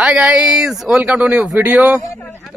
Hi guys welcome to new video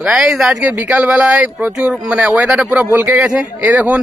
guys আজকে বিকালবেলায় প্রচুর মানে ওয়েদারটা পুরো বলকে গেছে এই দেখুন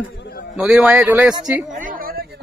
নদীর মাঝে চলে এসেছি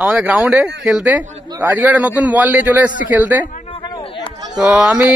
আমাদের গ্রাউন্ডে খেলতে আজকে একটা নতুন বল নিয়ে চলে এসেছি খেলতে তো আমি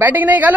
ব্যাটিং নেই গেল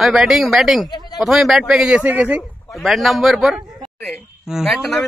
আমি ব্যাটিং ব্যাটিং প্রথমে ব্যাট পেয়ে গেছি এসে গেছি ব্যাট নামবো এরপর ব্যাটটা নামে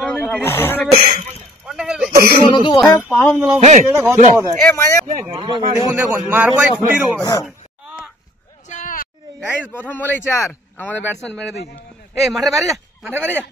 দেখুন দেখুন মারবাই ছুটি দেবো গাইস প্রথম বলেই চার আমাদের ব্যাটসম্যান মেরে দিয়েছি এই মাঠে বাইরে যা মাঠে বাইরে যা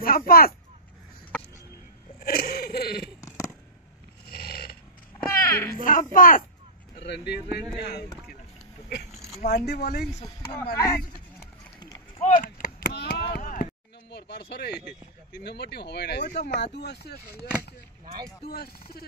সাপাস সাপাস রন্ডি রন্ডি পারছরে তিন নম্বর টিম হবে না ওই তো মাদু আসছে সঞ্জয় আসছে মাদু আসছে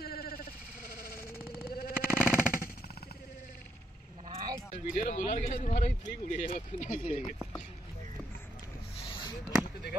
ভিডিওর বলার গেলে তোমার ওই ফ্লিপ উড়ে যাবে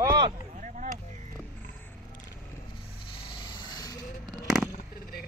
গোল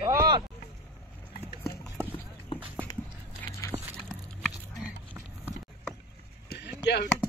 গোল Yeah.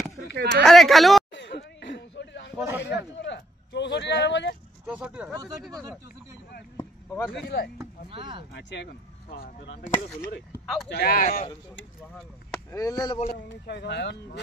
अरे कलो चौसठ चौसठ अच्छे है कौन दुरांता किलो बोलो रे चार ले ले बोले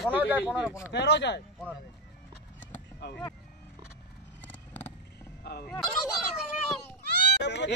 कोना जाए कोना तेरो जाए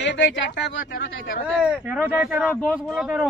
ए दे चाटा तेरो जाए तेरो जाए तेरो जाए तेरो दोस्त बोलो तेरो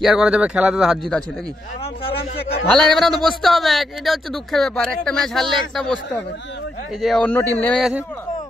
কি আর করা যাবে খেলাতে তো হাত জিত আছে নাকি ভালো লাগবে না তো বসতে হবে এটা হচ্ছে দুঃখের ব্যাপার একটা ম্যাচ হারলে একটা বসতে হবে এই যে অন্য টিম নেমে গেছে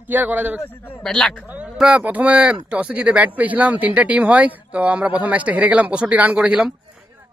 কি আর করা যাবে ব্যাড লাক আমরা প্রথমে টসে জিতে ব্যাট পেয়েছিলাম তিনটা টিম হয় তো আমরা প্রথম ম্যাচটা হেরে গেলাম পঁয়ষট্টি রান করেছিলাম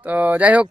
তো যাই হোক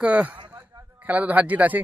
খেলাতে তো হাত জিত আছে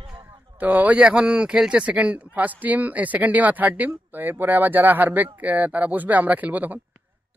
তো ওই যে এখন খেলছে second first team second team আর থার্ড টিম তো এরপরে আবার যারা হারবে তারা বসবে আমরা খেলবো তখন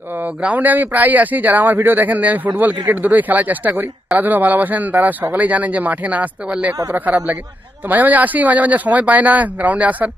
তো গ্রাউন্ডে আমি প্রায়ই আসি যারা আমার ভিডিও দেখেন আমি ফুটবল ক্রিকেট দুটোই খেলার চেষ্টা করি খেলাধুলো ভালোবাসেন তারা সকলেই জানেন যে মাঠে না আসতে পারলে কতটা খারাপ লাগে তো মাঝে মাঝে আসি মাঝে মাঝে সময় পায় না গ্রাউন্ডে আসার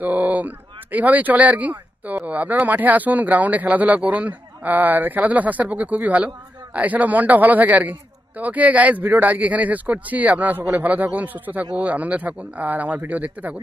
তো এইভাবেই চলে আর কি তো আপনারাও মাঠে আসুন গ্রাউন্ডে খেলাধুলা করুন আর খেলাধুলা স্বাস্থ্যের পক্ষে খুবই ভালো আর এছাড়াও মনটা ভালো থাকে আর কি তো ওকে গাইজ ভিডিওটা আজকে এখানে শেষ করছি আপনারা সকলে ভালো থাকুন সুস্থ থাকুন আনন্দে থাকুন আর আমার ভিডিও দেখতে থাকুন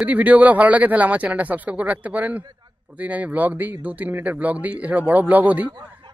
যদি ভিডিওগুলো ভালো লাগে তাহলে আমার চ্যানেলটা সাবস্ক্রাইব করে রাখতে পারেন প্রতিদিন আমি ব্লগ দিই দু তিন মিনিটের ব্লগ দিই এছাড়া বড় ব্লগও দিই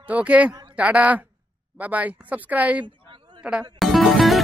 তো okay tata bye bye subscribe tata